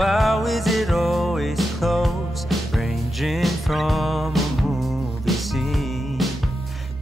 Why is it always close? Ranging from a movie scene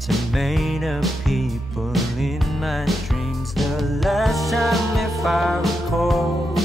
to made up people in my dreams. The last time, if I recall,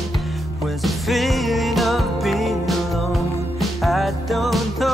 was a feeling of being alone. I don't know.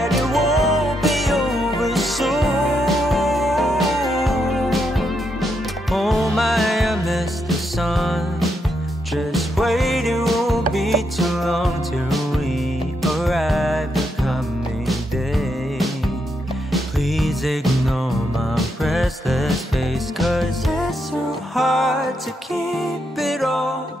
restless face Cause it's so hard to keep it all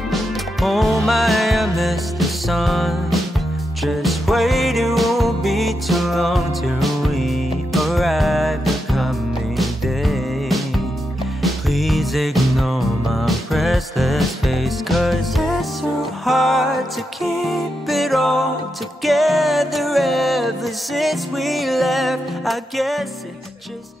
Cause it's so hard to keep it all together Ever since we left. I guess it's just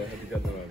Capitano